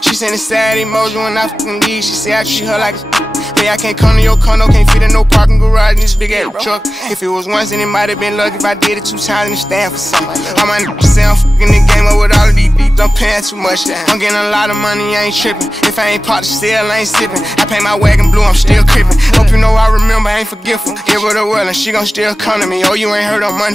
She sent a sad emoji when I fucking leave. She say I treat her like a Hey, I can't come to your condo, can't fit in no parking garage in this big ass truck. If it was once, then it might have been lucky if I did it two times and stand for something. My niggas say I'm fucking the game up with all of these beats, I'm paying too much. I'm getting a lot of money, I ain't tripping. If I ain't part the sale, I ain't sipping. I pay my wagon blue, I'm still crippin'. Hope you know I remember, I ain't forgetful. Give her the world and she gon' still come to me. Oh, you ain't heard of money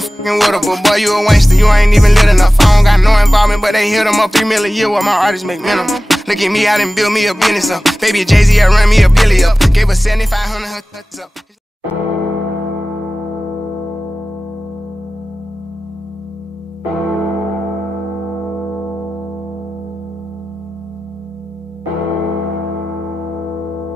fucking with her, but boy, you a waster, you ain't even lit enough. I don't got no involvement, but they hit them up three million a year while my artists make minimum. Look at me, I done build me a business up. Baby Jay Z, I run me a billy up. Gave her 7,500 her up.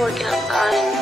Working on mine.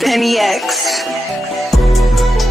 Penny X.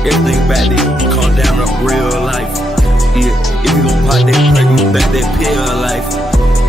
Everything back there, calm down up real life. Yeah, if you gon' pop that perk, you back that pill life.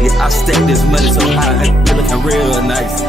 Yeah, I stack this money so high, it looking real nice.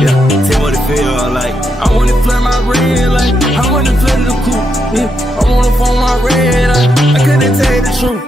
Yeah, tell what it feel like. I wanna flare my red light. I wanna flare the coupe. Yeah, I wanna phone my red eye. I couldn't tell you the truth.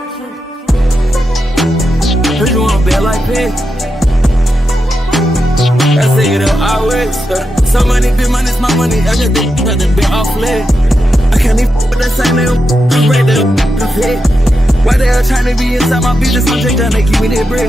Heard you want a bed like this. I say it up always. Uh, some money, big money, my money. I just think got the bit off leg. I can't even with that same name. I'm right there, the. Why they all trying to be inside my business? I'm just trying to keep me that bread.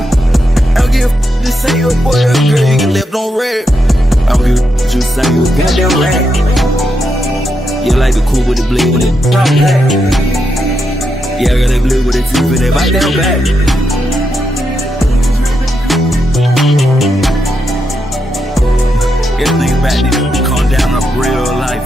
I don't give a f- just say you a boy or girl, you can live on red. I don't give a f- just say you a goddamn rat. You like the cool with the blade with it. Yeah, I got that blue with the teeth and that bite down back. Everything back there, calm down up real life.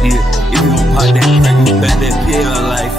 Yeah, if you gon' pop that crack, you back that pill life.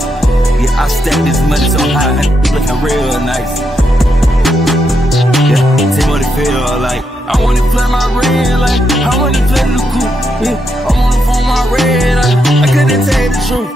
Yeah, I stack this money so high, it looking real nice. Yeah, tell me what it feel like. I wanna play my red light, I wanna play the coupe. Yeah, I wanna phone my red eye. I couldn't tell you the truth.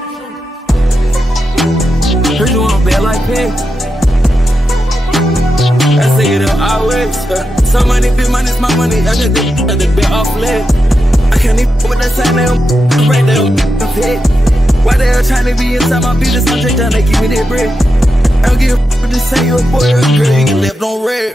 Heard you want a bed like pig. I say it up always. Some money, big money, it's my money. I just did the bit off leg. I can't even with that sign now. I'm right there, the pit. Why they all trying to be inside my business? I'm just trying to keep me that bread. I don't give a f- just say you a boy or a girl. You can live on red.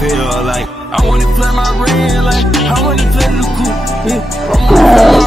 Feel like. I wanna play my red light. I wanna play the coupe. Yeah,